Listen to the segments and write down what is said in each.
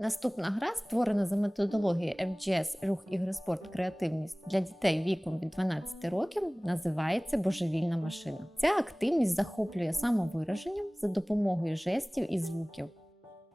Наступна гра, створена за методологією MGS Рух ігри спорт креативність для дітей віком від 12 років, називається Божевільна машина. Ця активність захоплює самовираженням за допомогою жестів і звуків.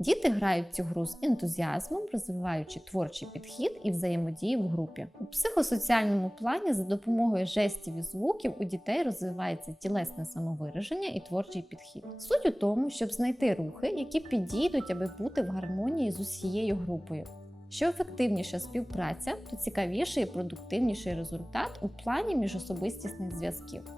Діти грають цю гру з ентузіазмом, розвиваючи творчий підхід і взаємодії в групі. У психосоціальному плані за допомогою жестів і звуків у дітей розвивається тілесне самовираження і творчий підхід. Суть у тому, щоб знайти рухи, які підійдуть, аби бути в гармонії з усією групою. Що ефективніша співпраця, то цікавіший і продуктивніший результат у плані міжособистісних зв'язків.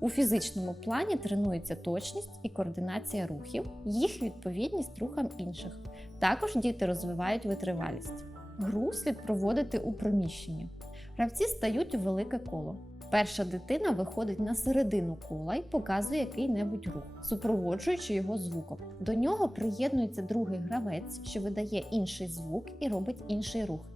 У фізичному плані тренується точність і координація рухів, їх відповідність рухам інших. Також діти розвивають витривалість. Гру слід проводити у приміщенні. Гравці стають у велике коло. Перша дитина виходить на середину кола і показує який-небудь рух, супроводжуючи його звуком. До нього приєднується другий гравець, що видає інший звук і робить інший рух,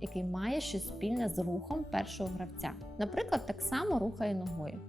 який має щось спільне з рухом першого гравця. Наприклад, так само рухає ногою.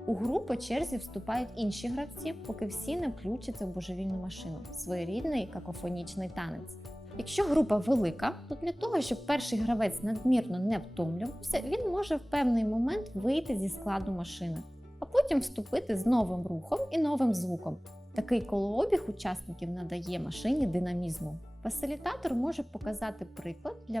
У гру по черзі вступають інші гравці, поки всі не включаться в божевільну машину, своєрідний какофонічний танець. Якщо група велика, то для того, щоб перший гравець надмірно не втомлювався, він може в певний момент вийти зі складу машини, а потім вступити з новим рухом і новим звуком. Такий колообіг учасників надає машині динамізму. Фасилітатор може показати приклад для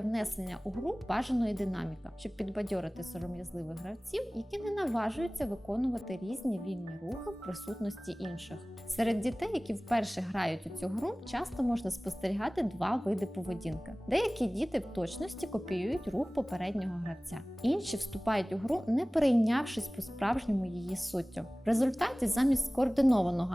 внесення у гру бажаної динаміки, щоб підбадьорити сором'язливих гравців, які не наважуються виконувати різні вільні рухи в присутності інших. Серед дітей, які вперше грають у цю гру, часто можна спостерігати два види поведінки. Деякі діти в точності копіюють рух попереднього гравця, інші вступають у гру, не перейнявшись по-справжньому її суттю. В результаті замість скоординованого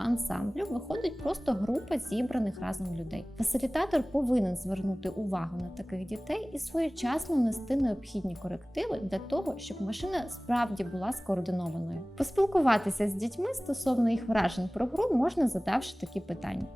ансамблю виходить просто група зібраних разом людей. Фасилітатор повинен звернути увагу на таких дітей і своєчасно внести необхідні корективи для того, щоб машина справді була скоординованою. Поспілкуватися з дітьми стосовно їх вражень про гру можна задавши такі питання: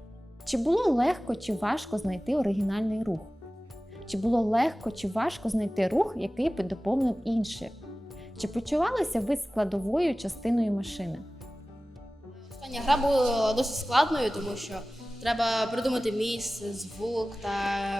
чи було легко чи важко знайти оригінальний рух? Чи було легко чи важко знайти рух, який би доповнив інший? Чи почувалися ви складовою частиною машини? Остання гра була досить складною, тому що треба придумати місце, звук та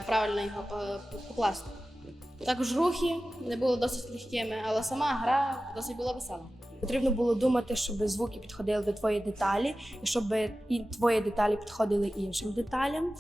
правильно його покласти. Також рухи не були досить легкими, але сама гра досить була весела. Потрібно було думати, щоб звуки підходили до твоєї деталі, і щоб і твої деталі підходили іншим деталям.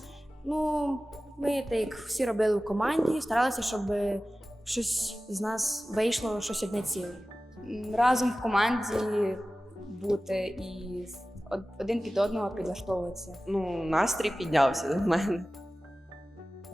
Ну, ми так як всі робили в команді, старалися, щоб щось з нас вийшло, щось одне ціле. Разом в команді бути і один під одного підлаштовуватися. Ну, настрій піднявся до мене.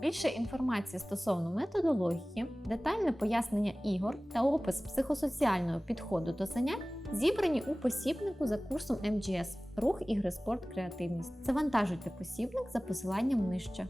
Більше інформації стосовно методології, детальне пояснення ігор та опис психосоціального підходу до занять зібрані у посібнику за курсом МГС Рух ігри спорт креативність. Завантажуйте посібник за посиланням нижче.